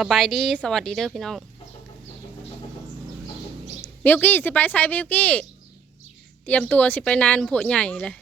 สบายดีสวัสดีเด้อพี่น้องมิวกี้สิไปไซมิวกี้เตรียมตัวสิไปนานโผใหญ่เลย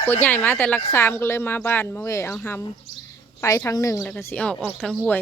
โผใหญ่มาแต่ลักซามก็เลยมาบ้านมาเวเอาหำไปทางหนึ่งแล้วก็สิออกออกทางห้วย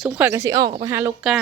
ซุ้มข่อยก็สิออกออกไปหาลูกกา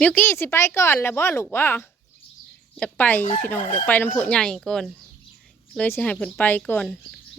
มิวกี้สิไปก่อนแล้วบ่ลูกว่าอยากไปพี่น้องอยากไปน้ำโผใหญ่ก่อน เลยสิให้เพิ่นไปก่อน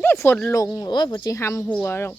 นี่ฝนลงโอ้ยผมสิหำหัวหรอก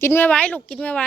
กินไม่ไหวลูกกินไม่ไหว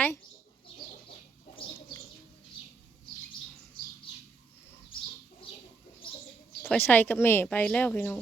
พอใส่กับแม่ไปแล้วพี่น้อง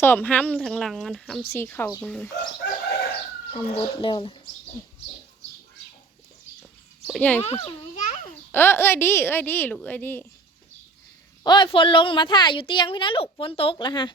สอบห้ำทางหลังอันห้ำซีเข่ามันห้ำบดแล้วล่ะพวกใหญ่เออเอ้ยดี เอ้ยดี ลูกเอ้ยดี โอ้ยฝนลงมาถ่ายอยู่เตียงพี่นะลูกฝนตกแล้วฮะ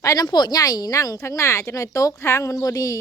ไปน้ำโพใหญ่นั่งทั้งหน้าจะหน่อยโต๊กทางมันบดี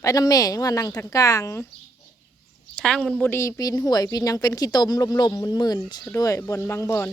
ไปน้ำแม่ยังว่านั่งทางกลาง ทางมันบดีปีนห่วยปีนยังเป็นขี้ตมลมลมๆหมื่นๆด้วยบนบางบอน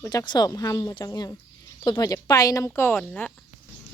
มาจักสอบห้ำมาจักยังเพิ่นพอจะไปน้ำก่อนละ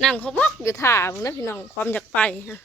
นั่งเขาบอกอยู่ถ่ามึงนะพี่น้องความอยากไปฮะ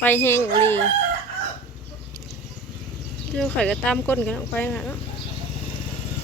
ไปแห้งอีหลีเดี๋ยวข่อยก็ตามก้นกันออกไปนะ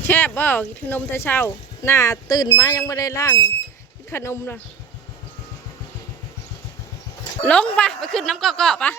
แช่บบ่กินขนมแต่เช้า หน้าตื่นมายังไม่ได้ล่างกินขนมเละลงปะไปขึ้นน้ำเกาะๆปะ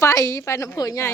ไปไปน้ำโผใหญ่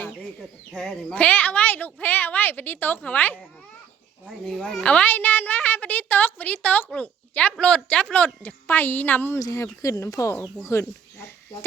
แพ้เอาไว้ลูกแพ้เอาไว้ไปดีตกเอาไว้ เอาไว้นั่นไว้ให้ไปดีตกไปดีตกลูกจับรถจับรถอยากไปน้ำให้ไปขึ้นน้ำพอกับขึ้น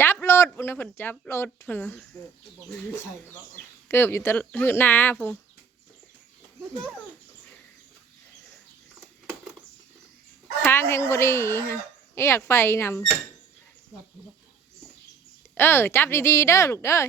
จับรถพวกนั้นผลจับรถพวกนั้นบ่มีวิชัยหรอกเกือบอยู่แตะหือนาพวก ทางแห่งบุรีฮะอยากไปนำเออ จับดีๆเด้อลูกเด้อ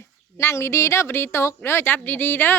นั่งดีๆเด้อบดีตกเด้อจับดีๆเด้อ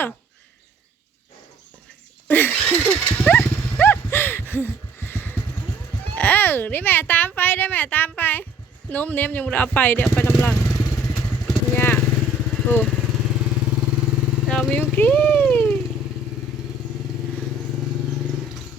เออได้แม่ตามไปได้แม่ตามไปนุ่มเนมยังเอาไปเดี๋ยวไปกำลังเนี่ยโอ้เรามิวกี้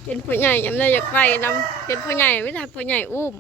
เป็นผู้ใหญ่ยังได้อยากไปนำ เป็นผู้ใหญ่ไม่ได้ผู้ใหญ่อุ้ม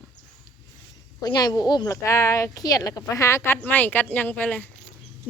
ผู้ใหญ่บูอุ้มแล้วก็เครียดแล้วก็ไปหากัดไม้กัดยังไปเลย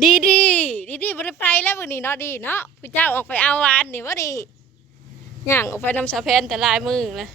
ดีดีดีดีบ่ได้ไปแล้ววันนี้เนาะดีเนาะผู้เจ้าออกไปเอาวานนี่ว่าดีย่างออกไปนำสะเพนแต่ลายมือเลย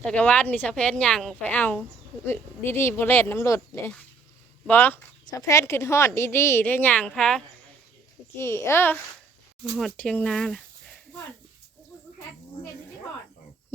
แล้วก็วานนี่สะเพนย่างออกไปเอา ดีดีบ่เล่นน้ำหลดเนี่ยบ่สะเพนขึ้นฮอดดีดีได้ย่างพาเมื่อกี้เออฮอดเที่ยงนาล่ะ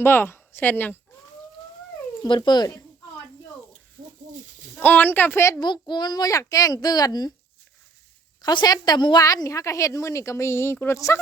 บ่เสร็จยัง บนเปิด ออนกับเฟซบุ๊กกูมันบ่อยากแกล้งเตือน เขาเซตแต่เมื่อวานนี่ฮะก็เห็นมือนี่ก็มีกูรถสั่ง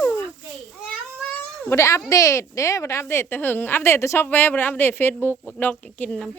บ่ได้อัปเดตเด้บ่ได้อัปเดตแต่หึงอัปเดตแต่ซอฟต์แวร์บ่ได้อัปเดตเฟซบุ๊กบักดอกกินน้ำ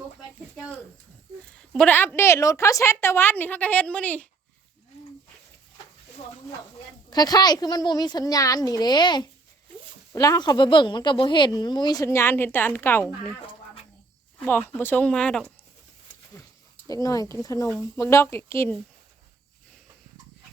บุ๊กเป็นเจอบ่ได้อัปเดตโหลดเขาเซตแต่วันนี่ฮะก็เห็นมือนี่คล้ายๆคือมันบ่มีสัญญาณนี่เด้เวลาเขาเข้าไปเบิ่งมันก็บ่เห็นมันบ่มีสัญญาณเห็นแต่อันเก่านี่ บ่บ่ส่งมาดอกเล็กน้อยกินขนมบักดอกก็กิน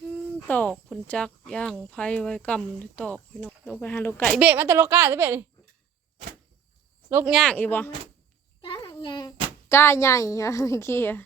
อืมตอกผลจักย่างไผ่ไว้กำตอกพี่น้องลงไปหาลูกไก่เบะมาแต่ลูกกาสิเบะนี่ลูกย่างอยู่บ่ก้าใหญ่อะเมื่อกี้อะ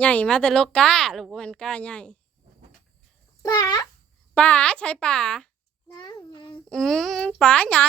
ใหญ่มาแต่ลูกกาลูกว่ามันก้าใหญ่ป้าป่าใช่ป่าน้าอืมป่าใหญ่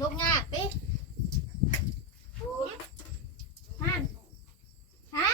ลูกงาปิฮันฮะ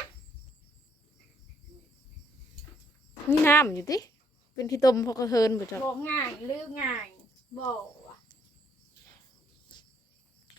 มีน้ำอยู่ติเป็นที่ต้มพอกระเทินบ่จักบอกง่ายลืมง่ายบอกว่ะ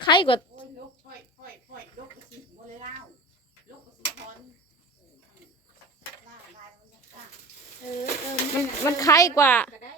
ใครกว่าโอ้ยลกค่อยค่อยค่อยลกกระสิบ่เลยเล่าลกกระสิพรล่าลายมันยังตั้งเออเออมันมันใครกว่า ก็ได้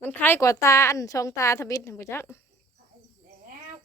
มันใครกว่าตาอันช่องตาทบิดบ่จัก แล้ว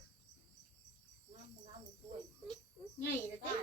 น้ำน้ำช่วย ง่าย เลยจ้ะ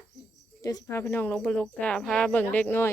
เดี๋ยวสิพาพี่น้องลงไปลูกกาพาเบิ่งเด็กน้อย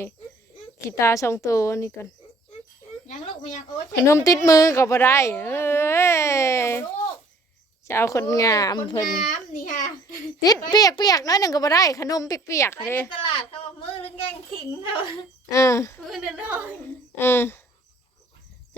กีตาร์ช่องโตนี่ก่อนยังลูกมันยังโอ้ยขนมติดมือก็บ่ได้เอ้ยลูกจะเอาคนงามคนเพิ่นงามนี่ค่ะติดเปียกเปียกๆน้อยหนึ่งก็บ่ได้ ขนมเปียกไปๆเลยตลาดเขาบอกมือหรือแกงขิงเขาเออมือเดินน้อยเออ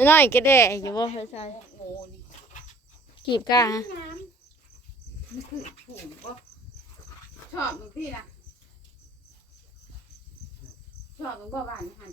น้อยก็ได้อยู่บ่เฮ้ยใช่โง่นี่กีบกาฮะนี่คื อผูกบ่ชอบมึงที่นะชอบมึงบ่บ้านนี่หัน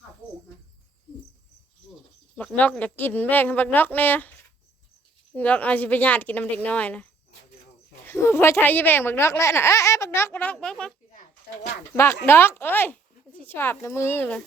ข้าวผูกนะบักดอกอยากกินแบ่งให้บักดอกแน่บักดอกเอาสิไปญาติกินน้ำเด็กน้อยนะพอใช้ยี่แบ่งบักดอกแล้วนะเอ้ยเอ้ยบักดอกบักดอกบักดอกแต่ว่านบักดอกเอ้ยมันสิชอบนะมือเลย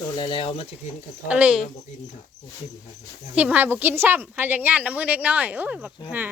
ตัวแล้วๆมันจะกินกันทอดอะไรมันบ่กินครับบ่กินครับทิมให้บ่กินซ้ำให้อย่างญาตินะมือเด็กน้อยโอ้ยบักหา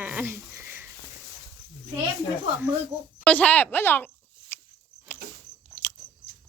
เทปที่พวกมือกูบ่แซ่บบ่ดอก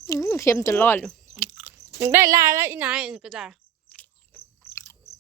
อื้อเค็มจะรอดอยู่ยังได้ลายแล้วอีนายก็จะ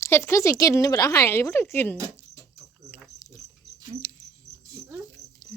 เห็ดคือสิกินนี่บ่เอาให้บ่ได้กิน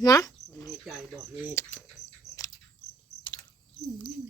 นะมีใจบ่มี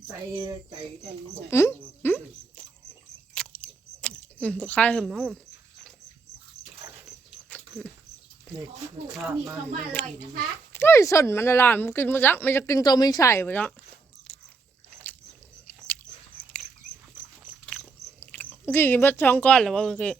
ใจใจใจอืมบ่คายเหิม เอานี่ข้ามีมาคำว่าอร่อยนะคะเฮ้ยสนมันละลายมันกินบ่จักมันจะกินตัวไม่ใช่บ่จักเมื่อกี้กินเบิดช่องก้อนแล้วว่าเมื่อกี้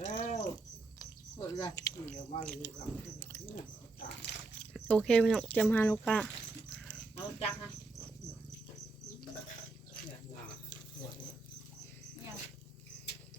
แล้วเปิดเลยเดี๋ยวมาดูกันโอเคพี่น้องเตรียมหาลูกค้าเอาจักนะ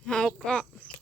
เฮาก็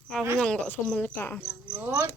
เอาพี่น้องก็ชมบรรยากาศ ยังรถ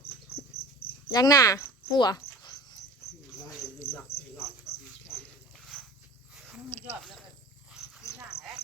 ยังหน้าหัวยอดแล้วก็ที่หน้าะ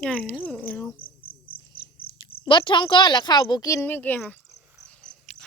ใหญ่แล้วเบิดช่องก้อนแล้วข้าวบ่กินเมื่อกี้ค่ะ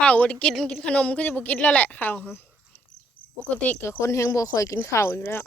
ข้าวบ่ได้กินกินขนมก็จะบ่กินแล้วแหละข้าวค่ะปกติกับคนเฮงบ่คอยกินข้าวอยู่แล้ว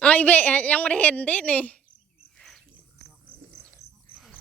เอาอีเบะยังไม่ได้เห็นดินี่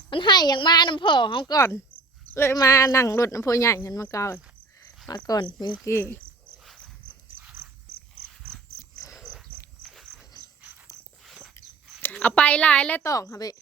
มันให้อย่างมาน้ำพ่อเขาก่อน เลยมานั่งรถน้ำพ่อใหญ่กันมาก่อนมาก่อนเมื่อกี้เอาไปลายแล้วต้องค่ะเบะ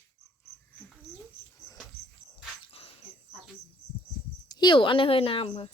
หิวอันนี้เฮ้ยน้ำค่ะ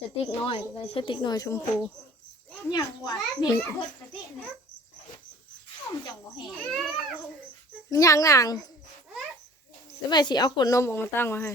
สติ๊กน้อยไปสติ๊กน้อยชมพูอย่างหวานนี่เพิ่นสติเนี่ยมันจังบ่แห้งมันยังนางแล้วไปสิเอาขวดนมออกมาตั้งไว้ให้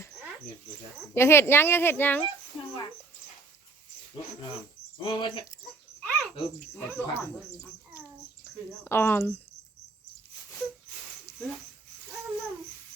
อยากเห็ดยังอยากเห็ดยังจังหวะโอ้ยเออแต่ผักอ่อน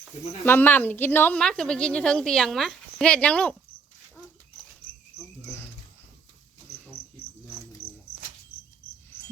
คือมันมัมมัมอย่ากินนมมะคือไปกินอยู่เทิงเตียงมะเห็ดยังลูก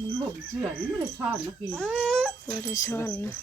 มึงหลงเชื่อนี่ไม่ได้ชอบนะพี่ตัวได้ช้อนนะ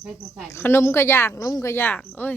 ใช้ใส่ขนมก็อยากนมก็อยากโอ้ย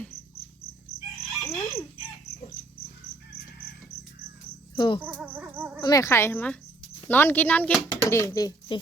โอ้เอาแม่ไข่ทำไมนอนกินนอนกินดีดีดี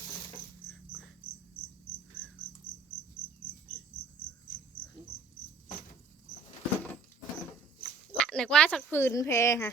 ไหนก ว่าสักพื้นแพค่ะ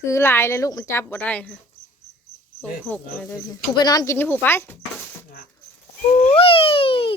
คือลายเลยลูกมันจับบ่ได้ค่ะหกหกเลยเลยผูไปนอนกินอยู่ผูไปหุย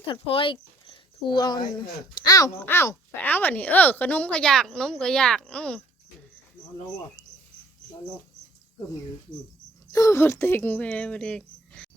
ขัดพลอยทูเอาหนึ่งอ้าวอ้าวไปเอาบัดนี้เออขนมก็อยากนมก็อยากอือนอนลงอะนอนลงกึ่มอืมโอ้เต็งแพ้ไปเด็ก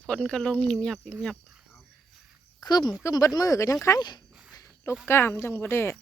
ฝนก็ลงยิมหยับยิมหยับคึมคึมเบิดมือก็ยังไข่ลูกกล้ามจังบ่แดด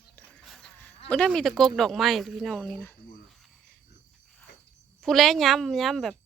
บ่ได้มีตะกกดอกไม้พี่น้องนี่นะผู้แลย้ำย้ำแบบ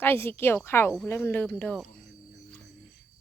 ใกล้สีเกี่ยวเข่าผู้แลมันเริ่มดอก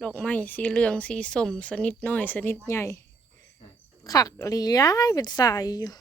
ดอกไม้สีเหลืองสีส้มสนิดน้อยสนิดใหญ่ขักหลีย้ายเป็นสายอยู่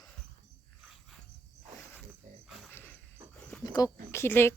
กกขี้เล็ก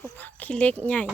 กกขี้เล็กใหญ่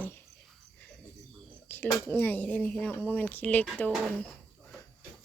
ขี้เล็กใหญ่เลยนี่พี่น้องโมเมนขี้เล็กโดน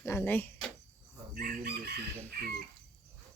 นั่นเลย มีเงินอยู่สี่พันสี่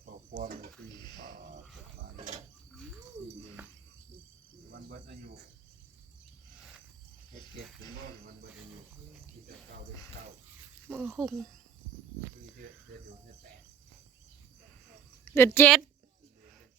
ต่อความเลยสี่ต่อสถานเลยสี่หมื่นวันเบิดอายุเก็บเก็บถึงบ่วันเบิดอายุที่จะเก้าเดือนเก้ามังหุงคือเดือนเดือนอยู่เดือนแปดเดือนเจ็ด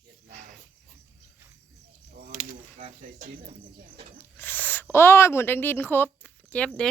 เจ็ดลาวก็อายุการใช้ชีวิต โอ้ย หมุนแดงดินครบ เจ็บเด้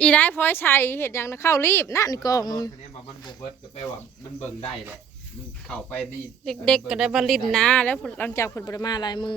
อีได้พลอยชัยเห็ดหยังนะเข้ารีบนะนี่กองรถคันนี้มามันบ่เบิดก็แปลว่ามันเบิ่งได้แหละมันเข้าไปนี่เด็กๆก็ได้มาลินนาแล้วหลังจากผลปริมาหลายมือ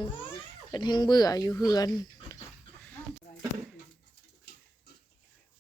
เป็นเฮงเบื่ออยู่เฮือน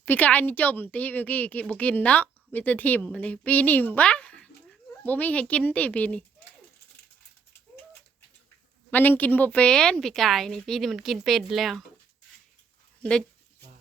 ปีกายนี่จมตีเมื่อกี้กินบ่กินเนาะมีแต่ทิมมันนี่ปีนี้บ้าบ่มีให้กินติปีนี้มันยังกินบ่เป็นปีกายนี่ปีนี้มันกินเป็นแล้วได้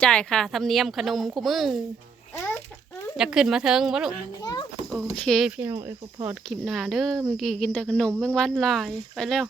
จ่ายค่ะธรรมเนียมขนมคู่มืออยากขึ้นมาเทิงบ่ลูกโอเคพี่น้องเอ้ยพอพอดคลิปหน้าเด้อเมื่อกี้กินแต่ขนมแมงวันหลายไปแล้ว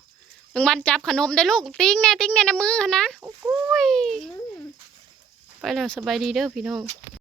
แมงวันจับขนมได้ลูกติ้งแน่ติ้งแน่ในมือหั่นนะโอ้ยไปแล้วสบายดีเด้อพี่น้อง